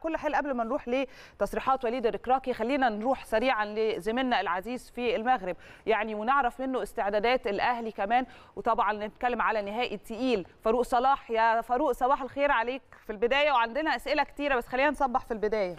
كل حال قبل ما نروح لتصريحات وليد الركراكي خلينا نروح سريعا لزميلنا العزيز في المغرب. يعني ونعرف منه استعدادات الأهلي كمان وطبعا نتكلم على نهائي تقيل فاروق صلاح يا فاروق صباح الخير عليك في البداية وعندنا أسئلة كتيرة بس خلينا نصبح في البداية.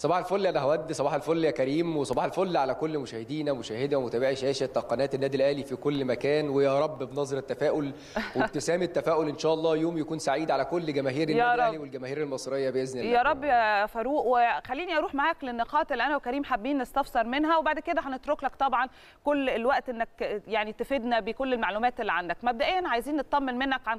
صباح الفل يا نهود صباح الفل يا كريم وصباح الفل على كل مشاهدينا ومشاهدة ومتابعي شاشة قناة النادي الأهلي في كل مكان. ويا رب بنظرة تفاؤل وابتسامة تفاؤل إن شاء الله. يوم يكون سعيد على كل جماهير النادي. الأهلي والجماهير المصرية بإذن الله. يا رب يا فاروق. وخليني أروح معاك للنقاط اللي أنا وكريم حابين نستفسر منها وبعد كده هنترك لك طبعا كل الوقت إنك يعني تفيدنا بكل المعلومات اللي عندك. مبدئيا عايزين نطمن منك عن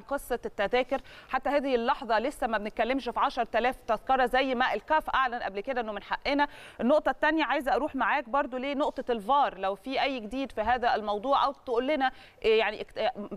قصة التذاكر. حتى هذه اللحظة لسه ما بنتكلمش في 10000 تذكرة زي ما الكاف أعلن قبل كده إنه من حقنا. النقطة الثانية عايزة أروح معاك برضو لنقطة الفار. لو في أي جديد في هذا الموضوع أو تقول لنا إيه يعني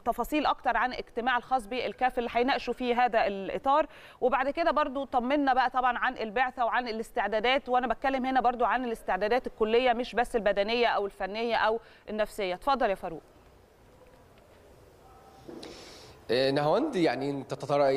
تفاصيل أكتر عن اجتماع الخاص بالكاف اللي هيناقشوا فيه هذا الإطار. وبعد كده برضو طمنا بقى طبعا عن البعثة وعن الاستعدادات. وأنا بتكلم هنا برضو عن الاستعدادات الكلية مش بس البدنية أو الفنية أو النفسية. اتفضل يا فاروق. نهاوند يعني.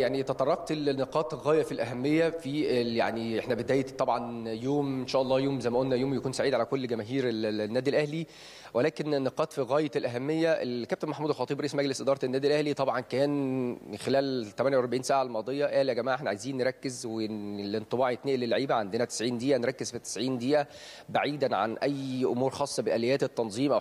يعني تطرقت لنقاط غاية في الأهمية في يعني إحنا بداية طبعا يوم إن شاء الله يوم زي ما قلنا يوم يكون سعيد على كل جماهير ال- ال- النادي الأهلي ولكن النقاط في غاية الأهمية الكابتن محمود الخطيب رئيس مجلس إدارة النادي الأهلي طبعا كان خلال 48 ساعة الماضية قال يا جماعة إحنا عايزين نركز والانطباع يتنقل للعيبة عندنا 90 دقيقة نركز في 90 دقيقة بعيدا عن أي أمور خاصة بآليات التنظيم أو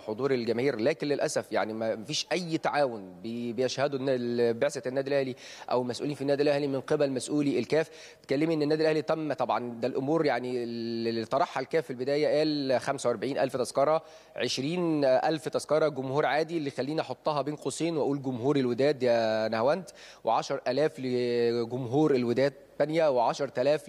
حضور الجماهير لكن للأسف يعني ما فيش أي تعاون بي- بيشهدوا إن بعثة النادي الأهلي أو مسؤولين في النادي الأهلي من قبل مسؤولي الكاف. تكلمي إن النادي الأهلي تم طبعا ده الأمور يعني اللي طرحها الكاف في البداية قال 45000 تذكرة 20000 تذكرة جمهور عادي اللي خليني أحطها بين قوسين وأقول جمهور الوداد يا نهاوند و10000 لجمهور الوداد. ثانية و10000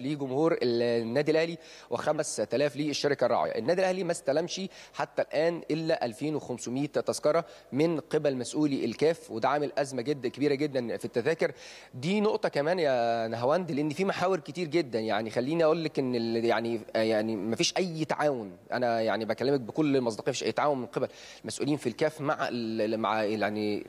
لجمهور النادي الأهلي و5000 للشركة الراعية. النادي الأهلي ما استلمش حتى الآن إلا 2500 تذكرة من قبل مسؤولي الكاف وده عامل أزمة جدا كبيرة جدا في التذاكر. دي نقطة كمان يا نهاوند لأن في محاور كتير جدا. يعني خليني أقول لك إن يعني يعني ما فيش أي تعاون. أنا يعني بكلمك بكل مصداقية مفيش أي تعاون من قبل المسؤولين في الكاف مع مع يعني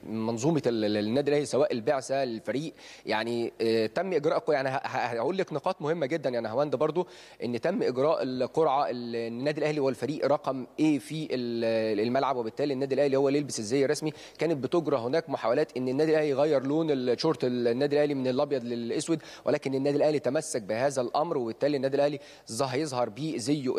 منظومة ال- ال- النادي الأهلي سواء البعثة الفريق. يعني آه، تم إجراء يعني هقول لك نقاط مهمة جدا يا نهاوند برضو إن تم إجراء القرعة ال- النادي الأهلي هو الفريق رقم إيه في ال- الملعب وبالتالي النادي الأهلي هو اللي يلبس الزي الرسمي. كانت بتجرى هناك محاولات إن النادي الأهلي يغير لون الشورت النادي الأهلي من الأبيض للأسود ولكن النادي الأهلي تمسك بهذا الأمر وبالتالي النادي الأهلي ظه- هيظهر بيه زيه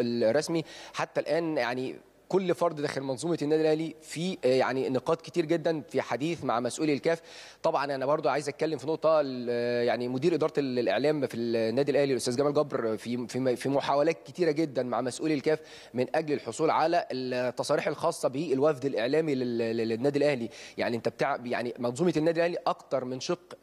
الرسمي. حتى الآن يعني كل فرد داخل منظومة النادي الأهلي في آه، يعني نقاط كتير جدا في حديث مع مسؤولي الكاف. طبعا أنا برضو عايز أتكلم في نقطة آه، يعني مدير إدارة ال- الإعلام في النادي الأهلي الأستاذ جمال جبر في في في محاولات كتيرة جدا مع مسؤولي الكاف من أجل الحصول على التصاريح الخاصة بالوفد الإعلامي لل- لل- للنادي الأهلي. يعني أنت بتاع يعني منظومة النادي الأهلي أكتر من شق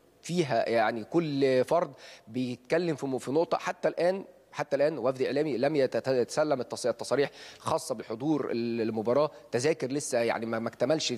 فيها يعني كل فرد بيتكلم في نقطة. حتى الآن حتى الآن وفد إعلامي لم يتسلم التص- التصاريح خاصة بحضور المباراة. تذاكر لسه يعني ما اكتملش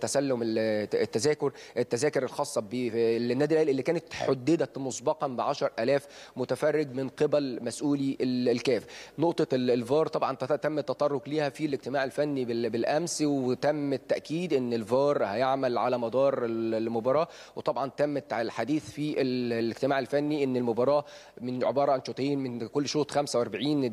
تسلم الت- التذاكر. التذاكر الخاصة بالنادي الأهلي اللي كانت حددت مسبقا ب 10000 متفرج من قبل مسؤولي ال- الكاف. نقطة ال- الفار طبعا تم التطرق ليها في الاجتماع الفني بال- بالأمس وتم التأكيد إن الفار هيعمل على مدار ال- المباراة. وطبعا تم الحديث في ال- الاجتماع الفني إن المباراة من عبارة عن شوطين من كل شوط 45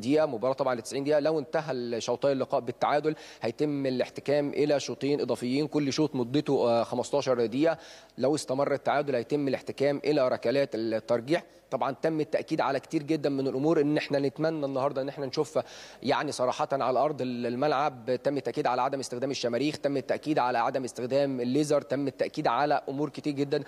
دقيقة مباراة طبعا ل 90 دقيقة. لو انتهى شوطي اللقاء بالتعادل هيتم الاحتكام إلى شوطين إضافيين. كل شوط مدته آه، 15 دقيقة. لو استمر التعادل هيتم الاحتكام إلى ركلات الترجيح. طبعا تم التأكيد على كتير جدا من الأمور إن إحنا نتمنى النهارده إن إحنا نشوفها يعني صراحة على ارض الملعب. تم التأكيد على عدم استخدام الشماريخ تم التأكيد على عدم استخدام الليزر تم التأكيد على أمور كتير جدا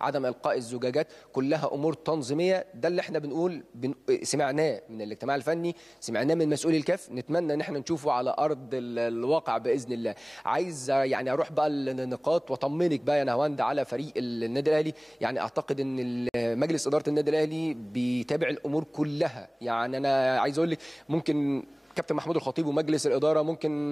عدم إلقاء الزجاجات. كلها أمور تنظيمية. ده اللي إحنا بنقول بن... سمعناه من الاجتماع الفني سمعناه من مسؤولي الكاف. نتمنى إن إحنا نشوفه على أرض ال- الواقع بإذن الله. عايز يعني أروح بقى النقاط وأطمنك بقى يا نهاوند على فريق النادي الأهلي. يعني أعتقد إن مجلس إدارة النادي الأهلي بيتابع الأمور كلها. يعني أنا عايز أقول لك ممكن كابتن محمود الخطيب ومجلس الإدارة ممكن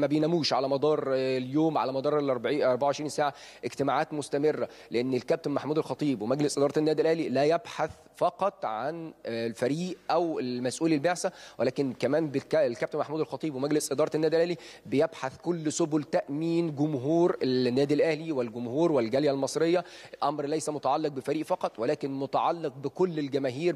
ما بيناموش على مدار اليوم على مدار ال 40 24 ساعة اجتماعات مستمرة لأن الكابتن محمود الخطيب ومجلس إدارة النادي الأهلي لا يبحث فقط عن الفريق أو المسؤول البعثة ولكن كمان الكابتن محمود الخطيب ومجلس إدارة النادي الأهلي بيبحث كل سبل تأمين جمهور النادي الأهلي والجمهور والجالية المصرية. أمر ليس متعلق بفريق فقط ولكن متعلق بكل الجماهير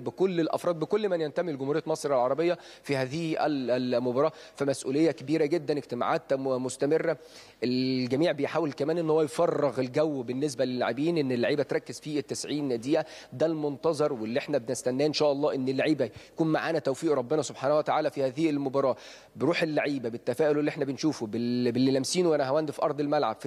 بكل الأفراد بكل من ينتمي لجمهورية مصر العربية في هذه المباراه فمسؤوليه كبيرة جدا اجتماعات مستمرة. الجميع بيحاول كمان إن هو يفرغ الجو بالنسبة للاعبين إن اللعيبة تركز في ال 90 دقيقة. ده المنتظر واللي إحنا بنستناه إن شاء الله إن اللعيبة يكون معانا توفيق ربنا سبحانه وتعالى في هذه المباراة. بروح اللعيبة بالتفاؤل اللي إحنا بنشوفه باللي لامسينه وأنا هوند في أرض الملعب في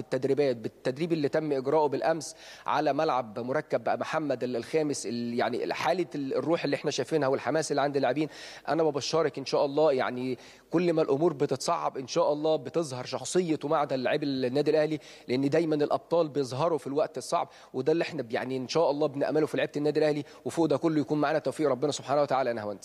التدريبات بالتدريب اللي تم إجراؤه بالأمس على ملعب مركب محمد الخامس يعني حالة الروح اللي إحنا شايفينها والحماس اللي عند اللاعبين. أنا ببشرك إن شاء الله يعني كل ما الأمور بتتصعب إن شاء الله بتظهر شخصية ومعدن لاعب النادي الأهلي لأن دايما الأبطال بيظهروا في الوقت الصعب وده اللي إحنا يعني إن شاء الله بنأمله في لعيبة النادي الأهلي وفوق ده كله يكون معانا توفيق ربنا سبحانه وتعالى. أنا هوند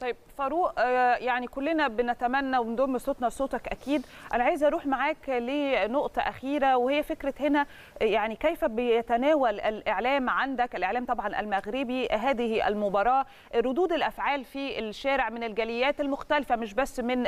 طيب فاروق يعني كلنا بنتمنى ونضم صوتنا لصوتك أكيد. أنا عايزة أروح معاك لنقطة أخيرة وهي فكرة هنا يعني كيف بيتناول الإعلام عندك؟ الإعلام طبعا المغربي هذه المباراة ردود الأفعال في الشارع من الجاليات المختلفة مش بس من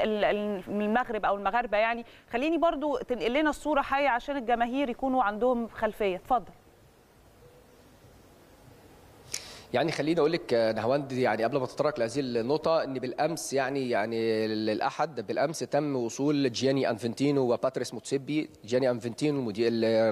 المغرب أو المغاربة يعني. خليني برضو تنقل لنا الصورة حية عشان الجماهير يكونوا عندهم خلفية. اتفضل. يعني خليني أقول لك نهواند يعني قبل ما تتطرق لهذه النقطة إن بالأمس يعني يعني الاحد بالأمس تم وصول جياني أنفنتينو وباتريس موتسيبي. جياني أنفنتينو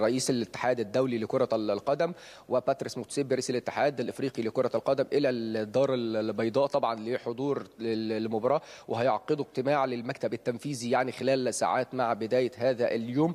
رئيس الاتحاد الدولي لكرة القدم وباتريس موتسيبي رئيس الاتحاد الإفريقي لكرة القدم إلى الدار البيضاء طبعا لحضور المباراه وهيعقدوا اجتماع للمكتب التنفيذي يعني خلال ساعات مع بداية هذا اليوم.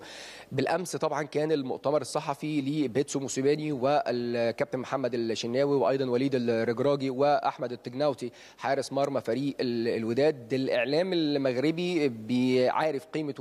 بالأمس طبعا كان المؤتمر الصحفي لبيتسو موسيماني والكابتن محمد الشناوي وأيضا وليد الرجراجي وأحمد التجناوتي حارس مرمى فريق الوداد. الإعلام المغربي بيعرف قيمه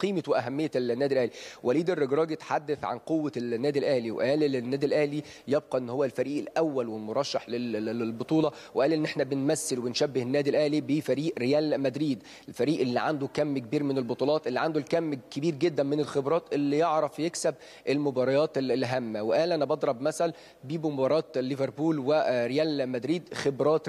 قيمه وأهمية النادي الأهلي. وليد الرجراجي تحدث عن قوة النادي الأهلي وقال إن النادي الأهلي يبقى إن هو الفريق الأول والمرشح للبطولة. وقال إن إحنا بنمثل ونشبه النادي الأهلي بفريق ريال مدريد الفريق اللي عنده كم كبير من البطولات اللي عنده الكم كبير جدا من الخبرات اللي يعرف يكسب المباريات الهامة. وقال أنا بضرب مثل بمباراه ليفربول وريال مدريد خبرات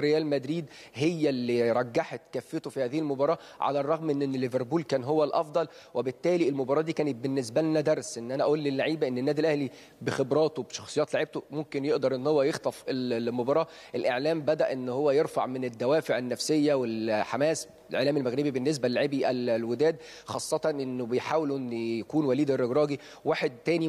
ريال مدريد هي اللي رجحت كفته في هذه المباراة على الرغم من إن ليفربول كان هو الأفضل وبالتالي المباراة دي كانت بالنسبة لنا درس. إن أنا أقول للعيبة إن النادي الأهلي بخبراته بشخصيات لعيبته ممكن يقدر إن هو يخطف المباراة. الإعلام بدأ إن هو يرفع من الدوافع النفسية والحماس الإعلام المغربي بالنسبة للاعبي الوداد خاصة إنه بيحاولوا إن يكون وليد الرجراجي واحد تاني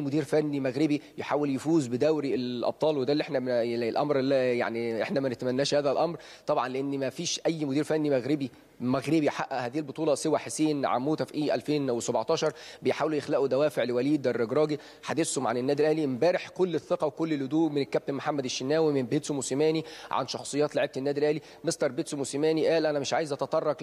مدير فني مغربي يحاول يفوز بدوري الأبطال وده اللي إحنا من الأمر اللي يعني إحنا ما نتمناش هذا الأمر. طبعا لإن ما فيش أي مدير فني مغربي مغربي حقق هذه البطولة سوى حسين عموتة في 2017 بيحاولوا يخلقوا دوافع لوليد الرجراجي حديثهم عن النادي الأهلي امبارح كل الثقة وكل الهدوء من الكابتن محمد الشناوي من بيتسو موسيماني عن شخصيات لعيبة النادي الأهلي. مستر بيتسو موسيماني قال أنا مش عايز أتطرق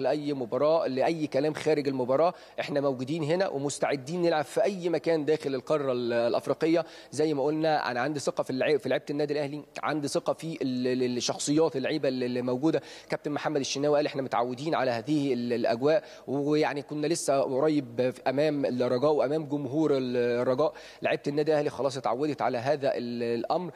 لأي مباراة لأي كلام خارج المباراة إحنا موجودين هنا ومستعدين نلعب في أي مكان داخل القارة الأفريقية. زي ما قلنا أنا عندي ثقة في اللعيبه في لعيبة النادي الأهلي عندي ثقة في الشخصيات اللعيبة اللي موجودة. كابتن محمد الشناوي قال إحنا متعودين على هذه الأجواء. ويعني كنا لسه قريب أمام الرجاء وأمام جمهور الرجاء. لعيبه النادي الأهلي خلاص اتعودت على هذا الأمر.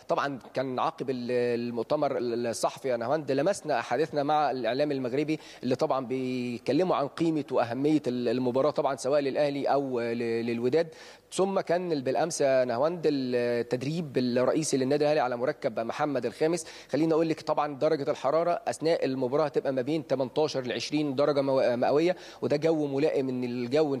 طبعا كان عقب المؤتمر الصحفي أنا هند لمسنا احاديثنا مع الإعلام المغربي اللي طبعا بيتكلموا عن قيمة وأهمية المباراة طبعا سواء للأهلي أو للوداد. ثم كان بالأمس نهواند التدريب الرئيسي للنادي الأهلي على مركب محمد الخامس. خليني أقول لك طبعا درجة الحرارة أثناء المباراة هتبقى ما بين 18 ل 20 درجة مئوية وده جو ملائم إن الجو إن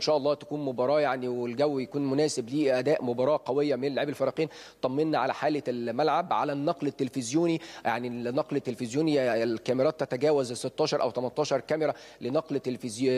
شاء الله تكون مباراة يعني والجو يكون مناسب لأداء مباراة قوية من لاعبي الفريقين. طمنا على حالة الملعب على النقل التلفزيوني يعني النقل التلفزيوني الكاميرات تتجاوز 16 أو 18 كاميرا لنقل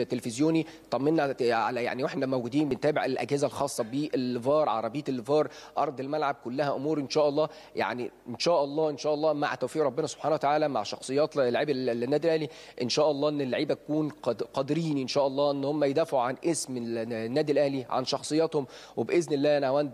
تلفزيوني. طمنا على يعني وإحنا موجودين بنتابع الأجهزة الخاصة بالفار عربية الفار أرض الملعب كلها أمور إن شاء الله. يعني إن شاء الله إن شاء الله مع توفيق ربنا سبحانه وتعالى مع شخصيات لاعبي النادي الأهلي إن شاء الله إن اللعيبة تكون قادرين إن شاء الله إن هم يدافعوا عن اسم النادي الأهلي عن شخصياتهم. وبإذن الله يا نواند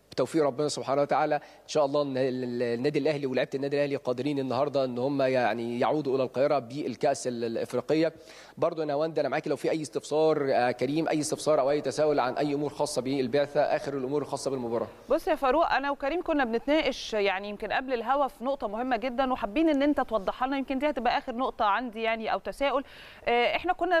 بتوفيق ربنا سبحانه وتعالى. إن شاء الله النادي الأهلي ولاعيبه النادي الأهلي قادرين النهارده إن هم يعني يعودوا إلى القاهرة بالكأس الإفريقية. برضو أنا وند أنا معاكي لو في أي استفسار آه، كريم أي استفسار أو أي تساؤل عن أي أمور خاصة بالبعثة آخر الأمور الخاصة بالمباراة. بص يا فاروق أنا وكريم كنا بنتناقش يعني يمكن قبل الهوا في نقطة مهمة جدا وحابين إن أنت توضحها لنا. يمكن دي هتبقى آخر نقطة عندي يعني أو تساؤل. آه، إحنا كنا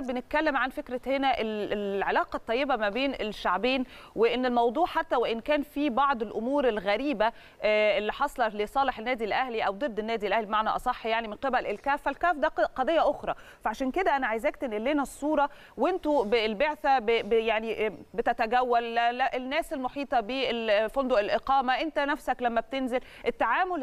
بنتكلم عن فكرة هنا ال- العلاقة الطيبة ما بين الشعبين وإن الموضوع حتى وإن كان في بعض الأمور الغريبة آه، اللي حاصلة لصالح النادي الأهلي أو ضد النادي الأهلي بمعنى أصح يعني من قبل الكاف. فالكاف ده قضية أخرى. فعشان كده أنا عايزاك تنقل لنا الصورة وأنتوا بالبعثه يعني بتتجول لا- لا- الناس المحيطة بفندق الإقامة أنت نفسك لما بتنزل التعامل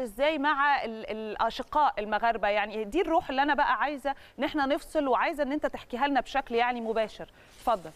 إزاي مع ال- الأشقاء المغاربة؟ يعني دي الروح اللي أنا بقى عايزة إن إحنا نفصل وعايزة إن أنت تحكيها لنا بشكل يعني مباشر. اتفضل.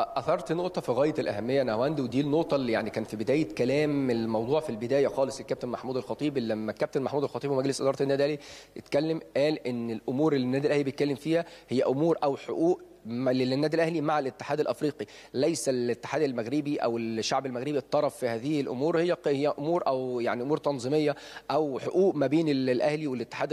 أثرت نقطة في غاية الأهمية. نهاوند ودي النقطة اللي يعني كان في بداية كلام الموضوع في البداية خالص الكابتن محمود الخطيب. اللي لما الكابتن محمود الخطيب ومجلس إدارة النادي الأهلي اتكلم قال إن الأمور اللي النادي الأهلي بيتكلم فيها هي أمور أو حقوق للنادي الأهلي مع الاتحاد الأفريقي. ليس الاتحاد المغربي أو الشعب المغربي الطرف في هذه الأمور. هي هي أمور أو يعني أمور تنظيمية أو حقوق ما بين ال- الأهلي والاتحاد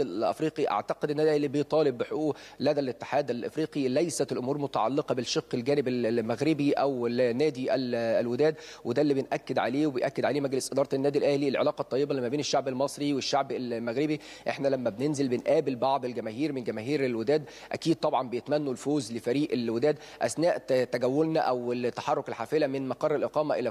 الأفريقي. أعتقد النادي الأهلي بيطالب بحقوق لدى الاتحاد الأفريقي. ليست الأمور متعلقة بالشق الجانب المغربي أو النادي ال- الوداد. وده اللي بنأكد عليه وبيأكد عليه مجلس إدارة النادي الأهلي. العلاقة الطيبة اللي ما بين الشعب المصري والشعب المغربي. إحنا لما بننزل بنقابل بعض الجماهير من جماهير الوداد أكيد طبعا بيتمنوا الفوز لفريق الوداد أثناء تجولنا أو تحرك الحافلة من مقر الإقامة إلى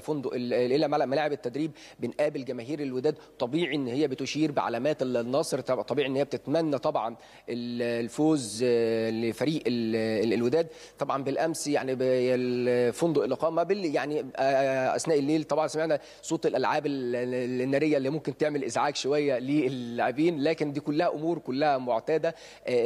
فندق ال- إلى ملا- ملاعب التدريب بنقابل جماهير الوداد. طبيعي إن هي بتشير بعلامات ال- النصر طب- طبيعي إن هي بتتمنى طبعا ال- الفوز آه، لفريق ال- ال- الوداد. طبعا بالأمس يعني الفندق الإقامة بال يعني آه، أثناء الليل. طبعا سمعنا صوت الألعاب ال- ال- النارية اللي ممكن تعمل إزعاج شوية للاعبين لكن دي كلها أمور كلها معتادة. آه،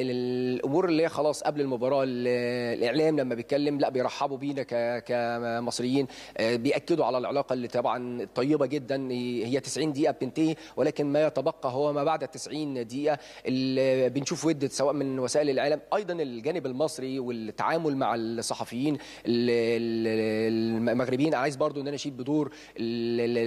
الأمور اللي هي خلاص قبل المباراة ال- الإعلام لما بيتكلم لا بيرحبوا بينا كمصريين آه، بيأكدوا على العلاقة اللي طبعا طيبة جدا هي 90 دقيقة بتنتهي ولكن ما يتبقى هو ما بعد 90 دقيقة اللي بنشوف ود سواء من وسائل الإعلام أيضا الجانب المصري والتعامل مع الصحفيين ال- ال- المغربيين. عايز برضو إن أنا أشيد بدور ال- ال-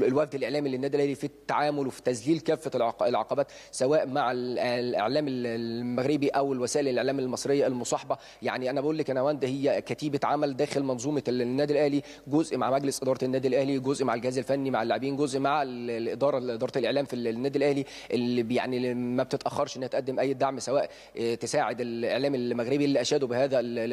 ال- الوفد الإعلامي للنادي الأهلي في التعامل وفي تذليل كافة العق- العقبات سواء مع ال- الإعلام المغربي أو الوسائل الإعلام المصرية المصاحبة. يعني أنا بقول لك أنا وند هي كتيبة عمل داخل منظومة النادي الأهلي جزء مع مجلس إدارة النادي الأهلي جزء مع الجهاز الفني مع اللاعبين جزء مع ال- الاداره إدارة الإعلام في النادي الأهلي اللي يعني ما بتتأخرش إنها تقدم أي دعم سواء آه، تساعد الإعلام المغربي اللي اشادوا بهذا ال- ال-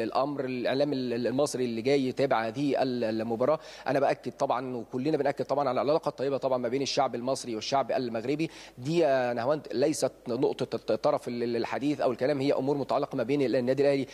الأمر الإعلام ال- المصري اللي جاي يتابع هذه ال- المباراة. أنا بأكد طبعا وكلنا بنأكد طبعا على العلاقة الطيبة طبعا ما بين الشعب المصري والشعب المغربي. دي يا نهاوند ليست نقطة الطرف ال- الحديث أو الكلام هي أمور متعلقة ما بين النادي الأهلي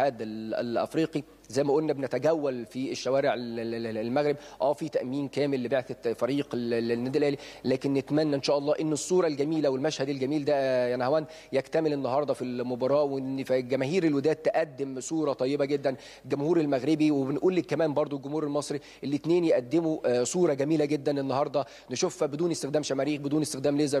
ال- الأفريقي زي ما قلنا بنتجول في الشوارع ال- ال- ال- المغرب. آه في تأمين كامل لبعثة فريق ال- ال- النادي الأهلي لكن نتمنى إن شاء الله إن الصورة الجميلة والمشهد الجميل ده يا نهوان يكتمل النهارده في المباراة وإن جماهير الوداد تقدم صورة طيبة جدا الجمهور المغربي. وبنقول لك كمان برضو الجمهور المصري الاثنين يقدموا آه، صورة جميلة جدا النهارده. نشوفها بدون استخدام شماريخ بدون استخدام ليزر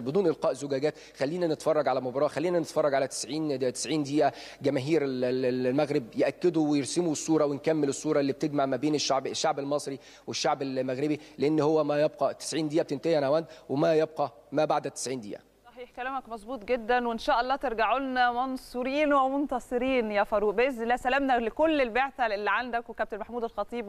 بدون إلقاء زجاجات خلينا نتفرج على مباراة خلينا نتفرج على 90 90 دقيقة جماهير ال- ال- المغرب يأكدوا ويرسموا الصورة ونكمل الصورة اللي بتجمع ما بين الشعب الشعب المصري والشعب المغربي لأن هو ما يبقى 90 دقيقة بتنتهي يا نوان وما يبقى ما بعد 90 دقيقة. صحيح كلامك مظبوط جدا وإن شاء الله ترجعوا لنا منصورين ومنتصرين يا فاروق. بإذن الله سلامنا لكل البعثة اللي عندك وكابتن محمود الخطيب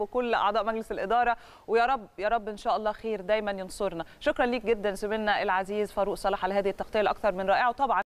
وكل أعضاء مجلس الإدارة ويا رب يا رب إن شاء الله خير دايما ينصرنا. شكرا ليك جدا زميلنا العزيز فاروق صلاح على هذه التغطية الأكثر من رائعة وطبعا